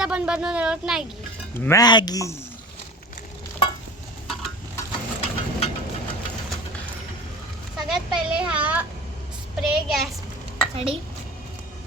आज आपण बनवणार आहोत मॅगी. मॅगी. सगळ्यात पहिले हा स्प्रे गॅससाठी.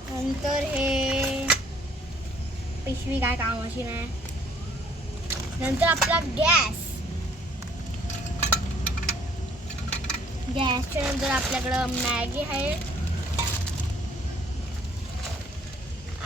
नंतर हे पिशवी काय कामाची नाही. नंतर आपला गॅस. गॅसच्या नंतर आपल्याकडं मॅगी आहे.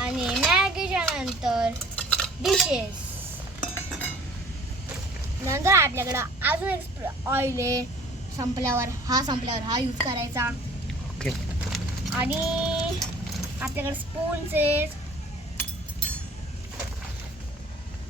आणि मॅगीच्या नंतर डिशेस नंतर आपल्याकडं अजून एक ऑइल आहे. संपल्यावर हा संपल्यावर हा यूज करायचा. ओके आणि आपल्याकडे स्पून्स आहेत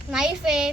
नाईफ आहे.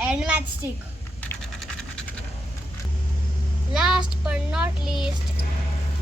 अँड मॅचस्टिक लास्ट पण नॉट लिस्ट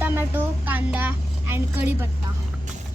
टमॅटो कांदा अँड कढीपत्ता.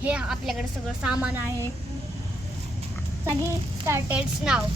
हे आपल्याकडे सगळं सामान आहे. सगळी स्टार्टेड नाव.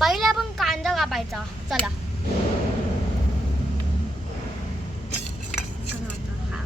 पहिले आपण कांदा कापायचा. चला हा.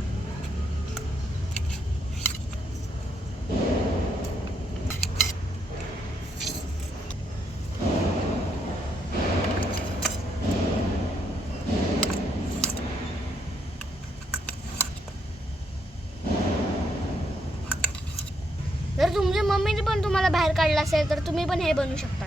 जर तुमच्या मम्मीने पण तुम्हाला बाहेर काढलं असेल तर तुम्ही पण हे बनवू शकता.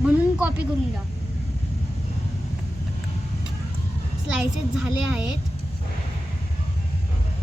म्हणून कॉपी करून द्या स्लायसेस झाले आहेत.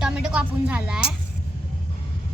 टोमॅटो कापून आहे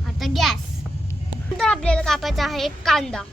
आता गॅस नंतर आपल्याला कापायचा आहे कांदा.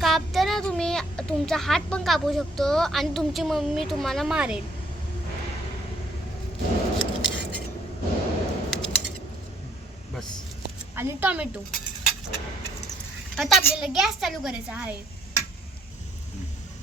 कापताना तुम्ही तुमचा हात पण कापू शकतो आणि तुमची मम्मी तुम्हाला मारेल. बस. आणि टोमॅटो. आता आपल्याला गॅस चालू करायचा आहे.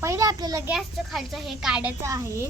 पहिले आपल्याला गॅसचं खालचं हे काढायचं आहे.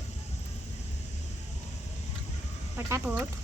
पटापट.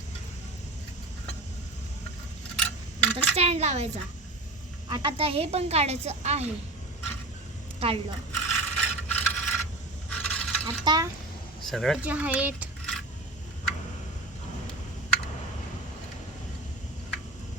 नंतर स्टँड लावायचा. आता हे पण काढायचं आहे. काढलं. आता सगळ्यात जे आहेत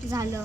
झालं.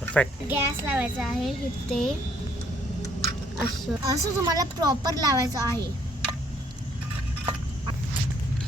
परफेक्ट गॅस लावायचा आहे इथे असं. असं तुम्हाला प्रॉपर लावायचं आहे.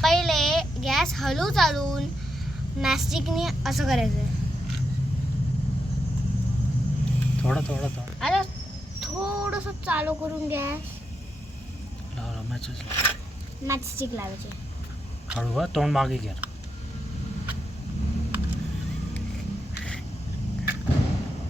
पहिले गॅस हलू चालून मॅस्टिकने असं करायचं थोडा थोडा थोडा. आता थोडस चालू करून गॅस लावला मॅचेस मॅचस्टिक लावायचे. हळू हा तोंड मागे घ्या.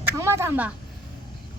थांबा थांबा.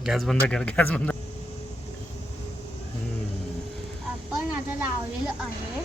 गॅस बंद कर गॅस बंद. आपण आता लावलेलं आहे.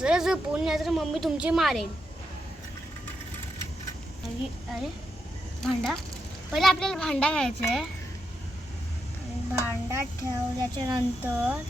जर झोपून नाही तर मम्मी तुमची मारेल. आणि अरे भांडा? पहिले आपल्याला भांडा घ्यायचा आहे आणि भांडा ठेवल्याच्या नंतर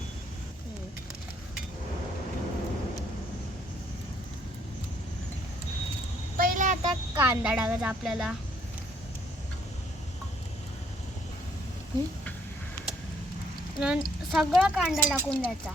पहिला आता कांदा टाकायचा आपल्याला. सगळा कांदा टाकून द्यायचा.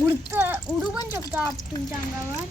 उडत उडू पण शकतो आप तुमच्या अंगावर.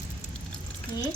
हे?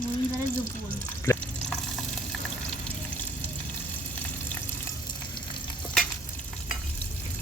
म्हणून जरा झोपवून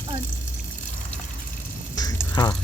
हा चमचा झालं.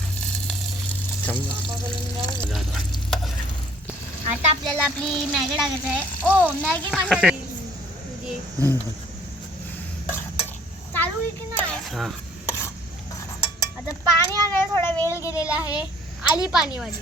आता आपल्याला आपली मॅगी टाकायचं आहे. ओ मॅगी तुझी चालू आहे की नाही? आता पाणी आणायला थोडा वेळ गेलेला आहे. आली पाणीवाली.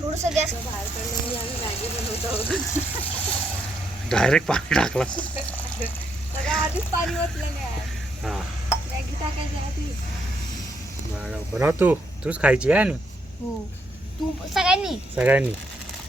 थोडस गॅस डायरेक्ट पाणी टाकला. आधीच पाणी ओतलं नाही. मॅगी टाकायची बनव तू तूच खायची आहे आणि? हो. तू सगळ्यांनी? सगळ्यांनी.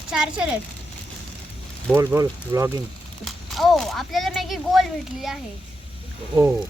चार शर्ट बोल बोल ब्लॉगिंग ओ आपल्याला मॅगी गोल भेटली आहे. ओ.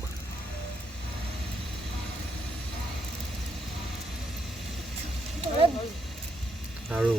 हळू.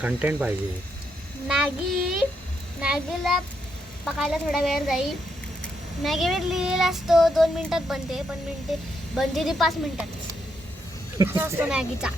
कंटेंट पाहिजे. मॅगी मॅगीला पकायला थोडा वेळ जाईल. मॅगीवर लिहिलेला असतो दोन मिनिटात बनते पण मिनिटे बनते ती पाच मिनिटात. असं असतो मॅगीचा.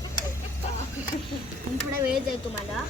पण थोडा वेळ जाईल तुम्हाला.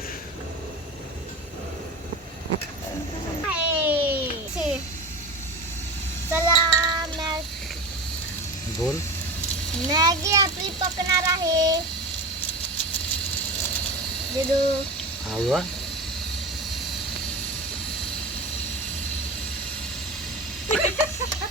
चला मॅग बोल. मॅगी आपली पकणार आहे.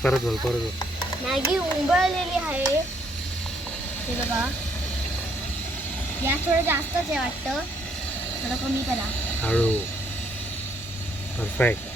परत बोल परत बोल. मॅगी उंबळलेली आहे. हे बघा. गॅस थोडं जास्तच आहे वाटतं. थोडं कमी करा. हळू. परफेक्ट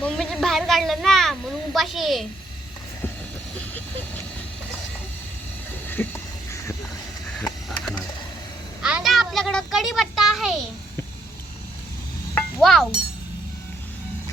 मम्मीचं बाहेर काढलं ना म्हणून उपाशी आहे. आता आपल्याकडं कढीपत्ता आहे. वाव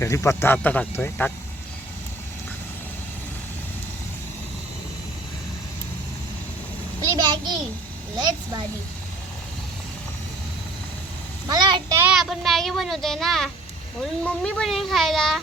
कधी पत्ता आता टाकतोय टाक. आपली मॅगी लेट्स भाजी मला वाटतंय आपण मॅगी बनवतोय ना म्हणून मम्मी पण येईल खायला.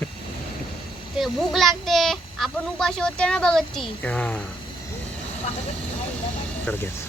ते भूक लागते आपण उपाशी होते ना बघत ती. तर गॅस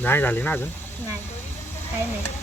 नाही झाली ना अजून? नाही काही नाही.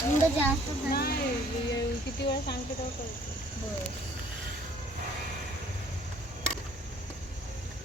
थंड जास्त. नाही किती वेळा सांगते तेव्हा कळतं. बरं.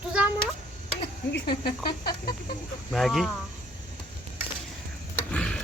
तुझा मग मॅगी हा.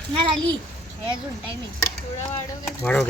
नाही झाली हे अजून टायमिंग थोडा वाढव वाढव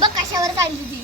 बघ कशावर काढली ती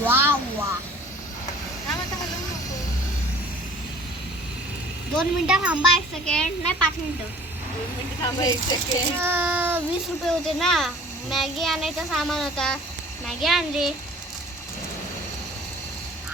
वा वा थांब आता हलवू नको दोन मिनिटं थांबा एक सेकंड नाही पाच मिनिटं. दोन मिनिटं थांबा एक सेकंड अं, वीस रुपये होते ना. मॅगी आणायचं सामान होता. मॅगी आणली.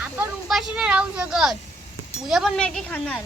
आपण उपाशी नाही राहू शकत. उद्या पण मॅगी खाणार.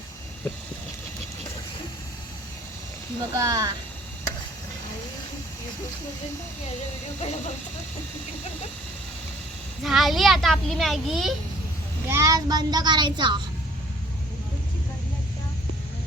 बघा. झाली आता आपली मॅगी. गॅस बंद करायचा.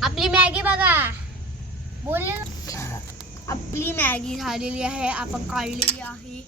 आपली मॅगी बघा. बोलले ना. आपली मॅगी झालेली आहे आपण काढलेली आहे.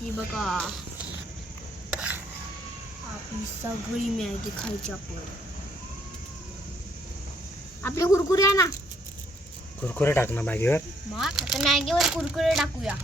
ती बघा. आपली सगळी मॅगी खायची आपण. आपले कुरकुरे आहे ना कुरकुरे टाक ना मॅगीवर. मग आता मॅगीवर कुरकुरे टाकूया.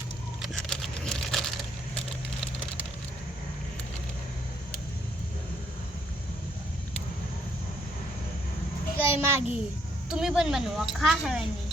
मॅगी. तुम्ही पण बनवा खा सगळ्यांनी.